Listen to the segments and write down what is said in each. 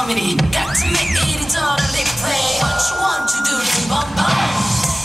comedy got to make it it's all a big play what you want to do to bump bump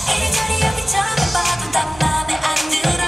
이리저리 여기저기 봐도 다 맘에 안 들어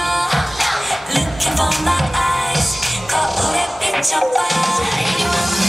looking for my eyes 거울에 비춰봐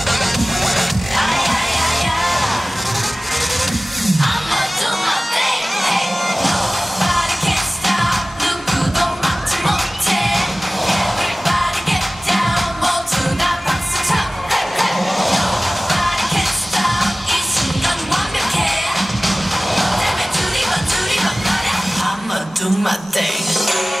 do my thing.